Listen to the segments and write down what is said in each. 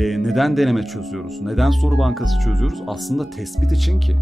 e, neden deneme çözüyoruz? Neden soru bankası çözüyoruz? Aslında tespit için ki.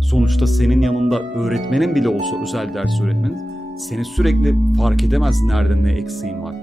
Sonuçta senin yanında öğretmenin bile olsa özel ders öğretmenin seni sürekli fark edemez nerede ne eksiğin var.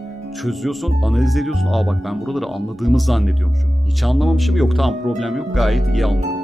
Çözüyorsun, analiz ediyorsun. Aa bak ben buraları anladığımı zannediyormuşum. Hiç anlamamışım. Yok tamam problem yok. Gayet iyi anlıyorum.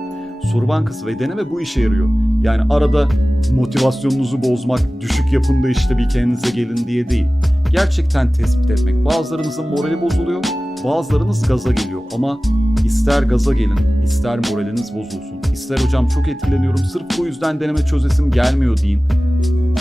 Soru bankası ve deneme bu işe yarıyor. Yani arada motivasyonunuzu bozmak, düşük yapında işte bir kendinize gelin diye değil. Gerçekten tespit etmek. Bazılarınızın morali bozuluyor, bazılarınız gaza geliyor. Ama ister gaza gelin, ister moraliniz bozulsun. ister hocam çok etkileniyorum, sırf bu yüzden deneme çözesim gelmiyor deyin.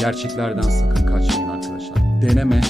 Gerçeklerden sakın kaçmayın arkadaşlar. Deneme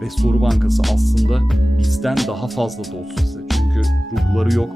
ve soru bankası aslında bizden daha fazla dost size. Çünkü ruhları yok,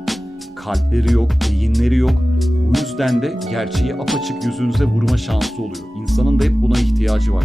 kalpleri yok, beyinleri yok. Bu yüzden de gerçeği apaçık yüzünüze vurma şansı oluyor. İnsanın da hep buna ihtiyacı var.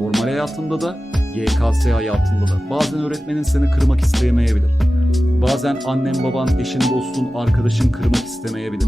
Normal hayatında da, YKS hayatında da. Bazen öğretmenin seni kırmak isteyemeyebilir. Bazen annen, baban, eşin, dostun, arkadaşın kırmak istemeyebilir.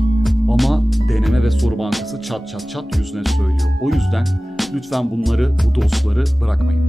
Ama deneme ve soru bankası çat çat çat yüzüne söylüyor. O yüzden lütfen bunları, bu dostları bırakmayın.